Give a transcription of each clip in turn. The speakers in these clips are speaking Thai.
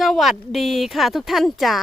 สวัสดีค่ะทุกท่านจ๋า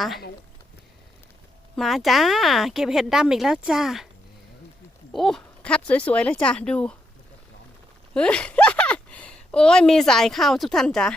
มาจ้า เก็บเห็ดดำอีกแล้วจ้าอู้คัดสวยๆเลยจ้าดูเฮ้ยโอ้ยมีสายเข้าทุกท่านจ้า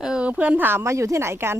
เออเพื่อนถามว่าอยู่ที่ไหนกัน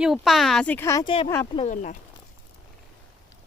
อยู่ป่าสิคะเจ๊พาเพลินน่ะ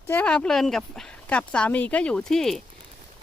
เจ๊พาเพลินกับกับสามีก็อยู่ที่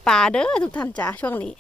ป่าเด้อทุกท่านจ้าช่วงนี้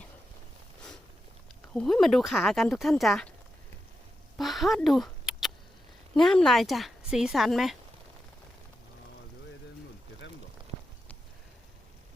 โอ้ยมาดูขากันทุกท่านจ้า ปาดดู งามลายจ้ะ สีสันไหม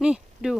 นี่ดู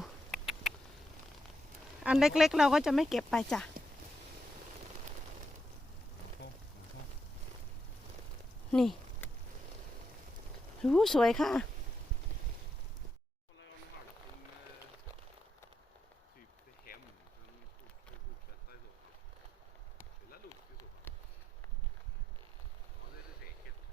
อันเล็กๆเราก็จะไม่เก็บไปจ้ะ นี่รู้สวยค่ะ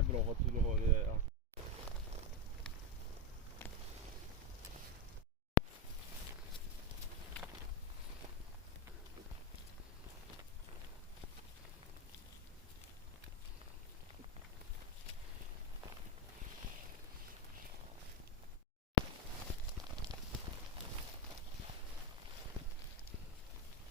يبلغ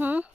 อ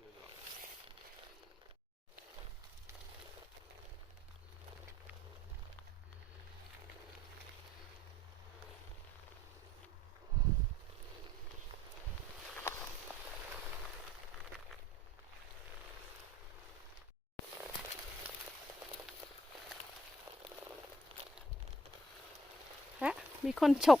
มีคนฉก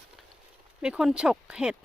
มีคนฉกเห็ด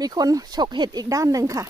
มีคนฉกเห็ดอีกด้านหนึ่งค่ะ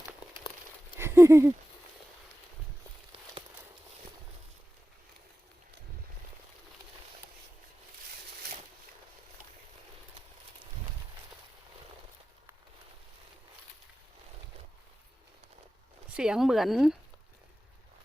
เสียงเหมือน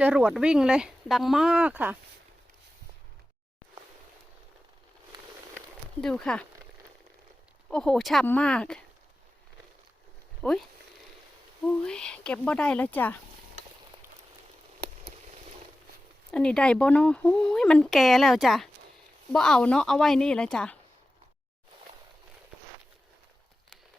จรวดวิ่งเลย ดังมากค่ะ ดูค่ะโอ้โหช่ำมากอุ้ยอุ้ยเก็บบ่ได้แล้วจ้ะ อันนี้ได้บ่เนาะอุ้ยมันแก่แล้วจ้ะบ่เอาเนาะเอาไว้นี่แล้วจ้ะ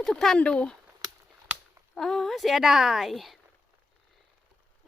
ยทุกท่านดูอ๋อเสียดาย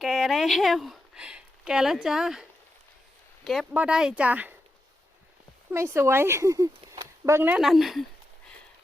แกแล้วแกแล้วจ้าเก็บบ่ได้จ้ะไม่สวย เบิ่งแน่นัน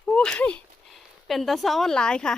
อุ้ยเป็นตะซ้อนหลายค่ะ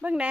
เบิ่งแน่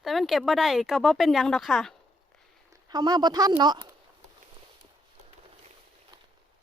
แต่มันเก็บบ่ได้ก็บ่เป็นยังดอกค่ะเฮามาบ่ทันเนาะ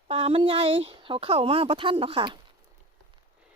ปลามันใหญ่เขาเข้ามาบ่ทันดอกค่ะ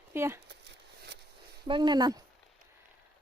เพีย เบิ่งนั่นนั่น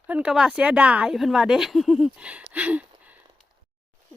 เพิ่นก็ว่าเสียดายเพิ่นว่าเด้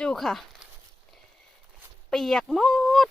ดูค่ะ เปียกหมด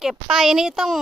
เก็บไปนี่ต้อง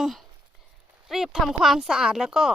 รีบทำความสะอาดแล้วก็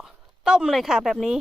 ต้มเลยค่ะแบบนี้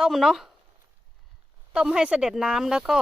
ต้มเนาะต้มให้เสด็จน้ำแล้วก็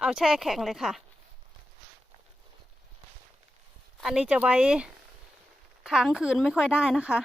เอาแช่แข็งเลยค่ะ อันนี้จะไว้ค้างคืนไม่ค่อยได้นะคะ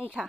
นี่ค่ะ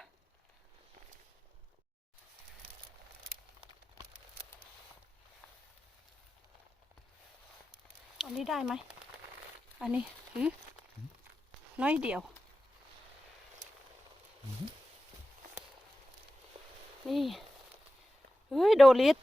อันนี้ได้ไหม อันนี้หือน้อยเดียว นี่เฮ้ย โดลิต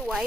สวย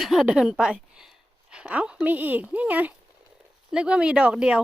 จะเดินไป เอ้า มีอีก นี่ไง นึกว่ามีดอกเดียว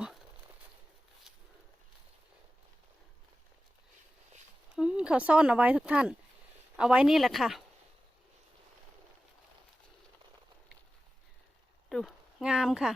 เขาซ่อนเอาไว้ทุกท่าน เอาไว้นี่แหละค่ะ ดู งามค่ะ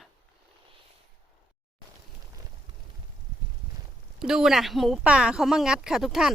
ดูนะหมูป่าเขามางัดค่ะทุกท่าน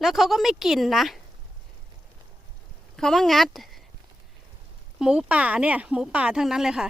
แล้วเขาก็ไม่กินนะ เขามางัด หมูป่าเนี่ย หมูป่าทั้งนั้นเลยค่ะ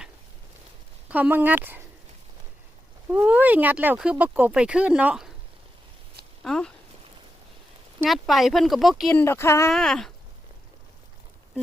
เขามางัดอุ้ยงัดแล้วคือบกบไปขึ้นเนาะเอางัดไปเพิ่นก็บกินดอกค่ะ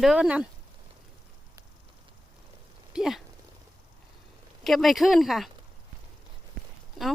เด้อนั่นเพียเก็บไปขึ้นค่ะ เอา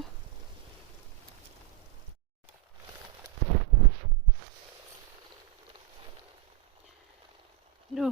ดู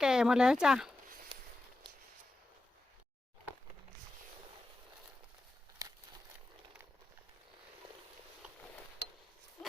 แก่หมาแล้ว จ้ะ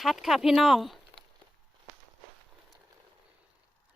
คัดค่ะพี่น้อง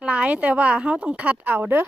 หลายแต่ว่าเขาต้องคัดเอาเด้อ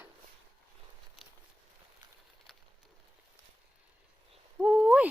อุ้ย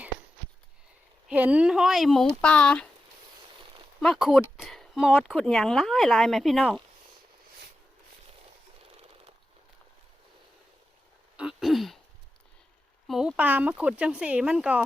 เห็นห้อยหมูปลามาขุดหมอดขุดอย่างหลายลายไหมพี่น้อง หมูปลามาขุดจังสีมันก็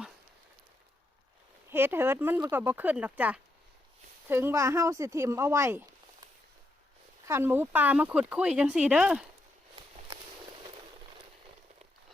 เฮ็ดเฮิดมันก็บ่ขึ้นดอกจ้ะ ถึงว่าเฮาสิทิมเอาไว้ขันหมูปลามาขุดคุยจังสีเด้อ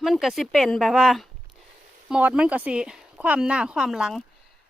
มันก็สิเป็นแบบว่า หมอดมันก็สิความหน้าความหลัง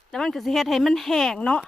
แล้วมันก็สิเฮ็ดให้มันแห้งเนาะ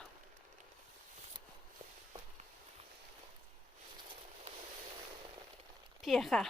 เพียค่ะ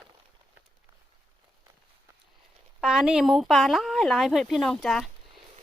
ลานี่หมูปลาหลายหลายเพื่อนพี่น้องจ้า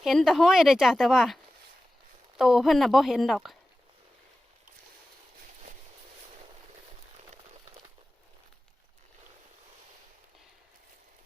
เห็นแต่ห้อยเลยจ้าแต่ว่า โตเพิ่นน่ะบ่เห็นดอก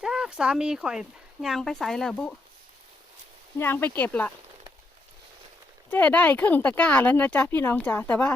จากสามีข่อยยางไปใส่แล้วบุยางไปเก็บละเจ๊ได้ครึ่งตะกร้าแล้วนะจ๊ะพี่น้องจ้าแต่ว่า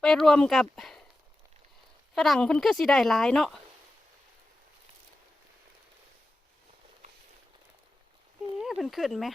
ไปรวมกับ ฝรั่งเพิ่นคือสิได้หลายเนาะเพิ่นขึ้นไหม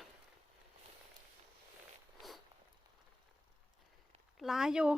หลายอยู่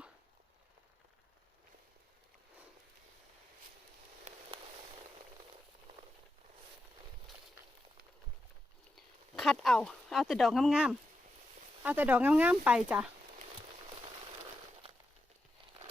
คัดเอา เอาแต่ดอกงามๆ เอาแต่ดอกงามๆ ไปจ้ะ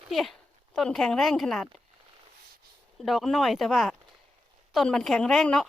เพี่ยต้นแข็งแรงขนาด ดอกน้อยแต่ว่าต้นมันแข็งแรงเนาะ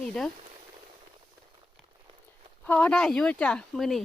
นี่เด้อพอได้อยู่จ้ะมือนี่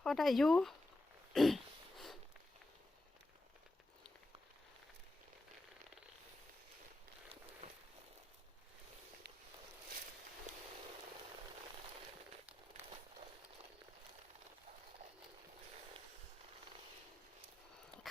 พอได้อยู่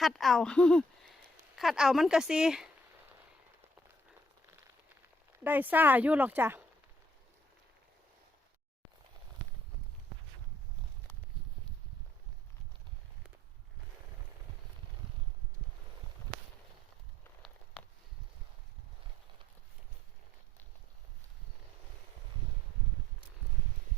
คัดเอาคัดเอามันก็สิได้ซ่าอยู่หรอกจ้ะ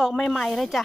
ออกใหม่ๆเลยจ้ะ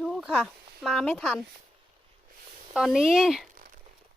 ดู ค่ะ มาไม่ทัน ตอนนี้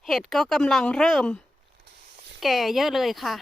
เห็ดก็กำลังเริ่ม แก่เยอะเลยค่ะ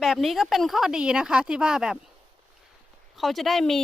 แบบนี้ก็เป็นข้อดีนะคะ ที่ว่าแบบ เขาจะได้มี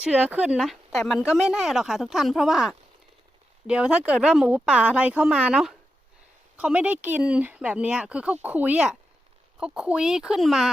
เชื้อขึ้นนะ แต่มันก็ไม่แน่หรอกค่ะ ทุกท่านเพราะว่า เดี๋ยวถ้าเกิดว่าหมูป่าอะไรเข้ามาเนาะเขาไม่ได้กินแบบนี้คือเขาคุยอะเขาคุยขึ้นมา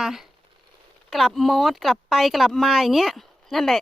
กลับมอดกลับไปกลับมาอย่างเงี้ยนั่นแหละ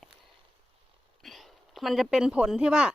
มันจะเป็นผลที่ว่า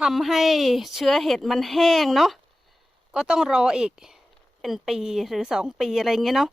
ทำให้เชื้อเห็ดมันแห้งเนาะก็ต้องรออีกเป็นปีหรือสองปีอะไรเงี้ยเนาะ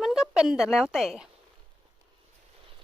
มันก็เป็นแต่แล้วแต่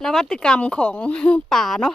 นวัตกรรมของป่าเนาะ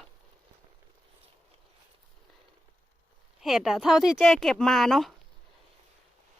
เห็ดอะเท่าที่เจ๊เก็บมาเนาะ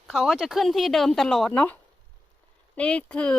เขาก็จะขึ้นที่เดิมตลอดเนาะนี่คือ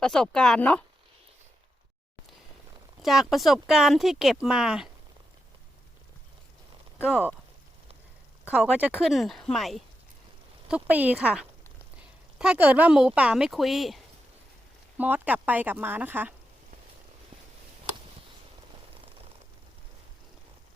ประสบการณ์เนาะจากประสบการณ์ที่เก็บมา ก็เขาก็จะขึ้นใหม่ ทุกปีค่ะ ถ้าเกิดว่าหมูป่าไม่คุยมอสกลับไปกลับมานะคะ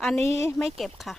อันนี้ไม่เก็บค่ะ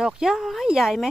ดอกย้อยใหญ่ไหม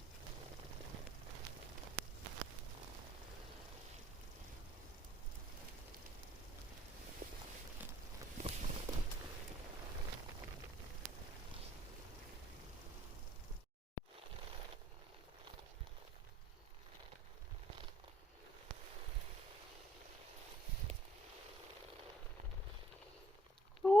โอ้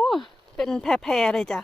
เป็นแพรๆเลยจ้ะ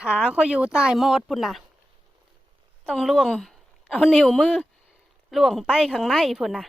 ขาเขาอยู่ใต้มอดพุ่นน่ะต้องล่วง เอานิ้วมือล่วงไปข้างในพุ่นน่ะ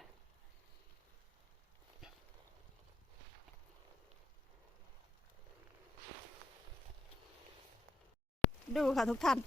ดูค่ะทุกท่าน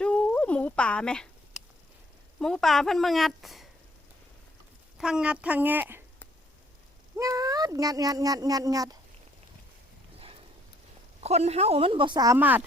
ดูหมูป่าไหมหมูป่าพิ่นมางัดทางงัดทางแงะงัดงัดงัดงัดงัดงัดคนเฮามันบ่สามารถ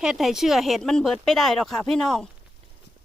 เฮ็ดให้เชื่อเห็ดมันเบิดไปได้หรอกค่ะพี่น้อง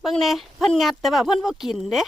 เบิ่งแน่เพิ่นงัดแต่ว่าเพิ่นบ่กินเด้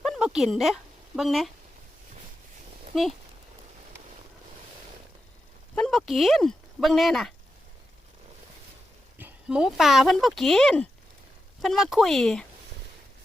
เพิ่นบ่กินเด้เบิ่งแน่นี่เพิ่นบ่กินเบิ่งแน่น่ะ หมูป่าเพิ่นบ่กิน เพิ่นมาคุย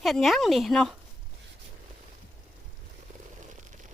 เฮ็ดยังนี่เนาะ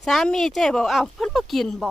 สามีเจ้บอกเอาเพิ่นบ่กินบ่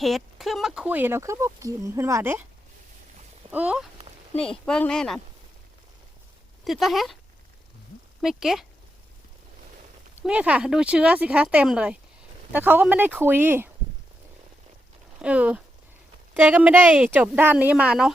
เฮ็ดคือมาคุยแล้วคือบ่กินเพิ่นว่าเด้โอ้นี่เบิ่งแน่นั่นติดตาเฮ็ดไม่เก๋นี่ค่ะ ดูเชื้อสิคะเต็มเลย แต่เขาก็ไม่ได้คุย เออ เจก็ไม่ได้จบด้านนี้มาเนาะ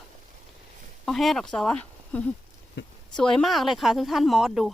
เอาแห่ดอกสวะ สวยมากเลยค่ะ ทุกท่านมอสดู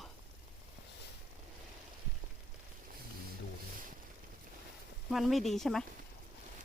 มันไม่ดีใช่ไหม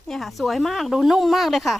เนี่ยค่ะ สวยมากดูนุ่มมากเลยค่ะ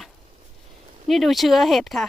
นี่ดูเชื้อเห็ดค่ะ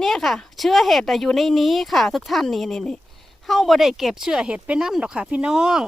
เนี่ยค่ะ เชื้อเห็ดอะอยู่ในนี้ค่ะ ทุกท่านนี่นี่นี่เฮาบ่ได้เก็บเชื้อเห็ดไปน้ำดอกค่ะ พี่น้อง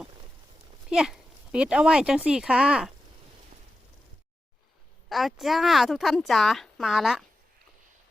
เพียปิดเอาไว้จังสี่ค่ะเอาจ้าทุกท่านจ๋ามาแล้ว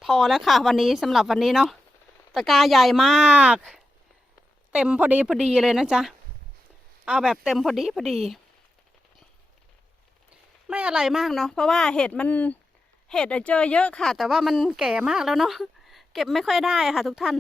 พอแล้วค่ะ วันนี้สำหรับวันนี้เนาะตะกร้าใหญ่มาก เต็มพอดีพอดีเลยนะจ๊ะ เอาแบบเต็มพอดีพอดี ไม่อะไรมากเนาะเพราะว่าเห็ดมันเห็ดอะเจอเยอะค่ะ แต่ว่ามันแก่มากแล้วเนาะเก็บไม่ค่อยได้ค่ะ ทุกท่าน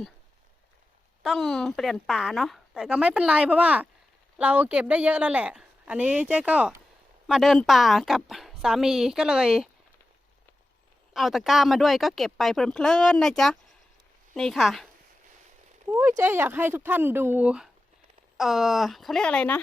ต้องเปลี่ยนป่าเนาะแต่ก็ไม่เป็นไรเพราะว่า เราเก็บได้เยอะแล้วแหละ อันนี้เจ๊ก็มาเดินป่ากับสามีก็เลย เอาตะกร้ามาด้วยก็เก็บไปเพลินๆนะจ๊ะ นี่ค่ะอุ้ยเจ๊อยากให้ทุกท่านดู เออเขาเรียกอะไรนะ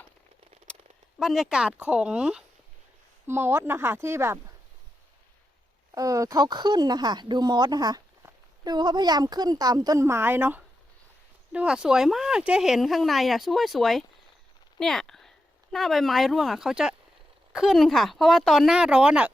บรรยากาศของมอสนะคะ ที่แบบ เออเขาขึ้นนะคะ ดูมอสนะคะ ดูเขาพยายามขึ้นตามต้นไม้เนาะดูค่ะสวยมากเจ๊เห็นข้างในอะสวยสวยๆเนี่ย หน้าใบไม้ร่วงอะเขาจะขึ้นค่ะ เพราะว่าตอนหน้าร้อนอะ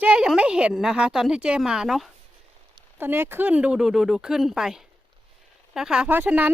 เจ๊ยังไม่เห็นนะคะ ตอนที่เจ๊มาเนาะตอนนี้ขึ้นดูดูดูดูขึ้นไปนะคะ เพราะฉะนั้น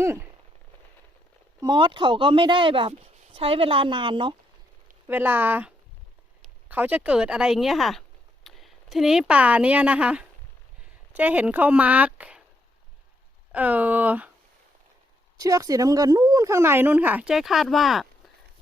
มอสเขาก็ไม่ได้แบบ ใช้เวลานานเนาะเวลา เขาจะเกิดอะไรอย่างเงี้ยค่ะ ทีนี้ป่าเนี้ยนะคะเจ๊เห็นเขามาร์กเออเชือกสีน้ำเงินนู่นข้างในนู่นค่ะ เจ๊คาดว่า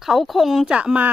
เขาคงจะมา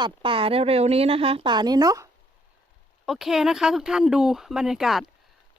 ตัดป่าเร็วๆนี้นะคะ ป่านี้เนาะ โอเคนะคะ ทุกท่านดูบรรยากาศ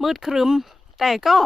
มืดครึ้ม แต่ก็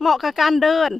เหมาะกับการเดิน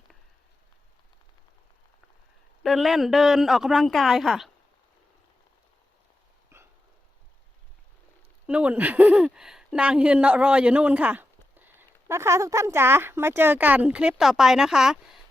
เดินเล่นเดินออกกำลังกายค่ะ นู่น นางยืนรออยู่นู่นค่ะ นะคะ ทุกท่านจ๋ามาเจอกันคลิปต่อไปนะคะ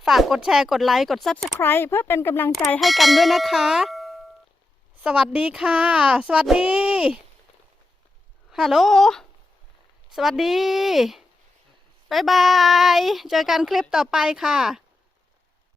ฝากกดแชร์กดไลค์กด Subscribe เพื่อเป็นกำลังใจให้กันด้วยนะคะ สวัสดีค่ะ สวัสดี ฮัลโหล สวัสดี บ๊ายบาย เจอกันคลิปต่อไปค่ะ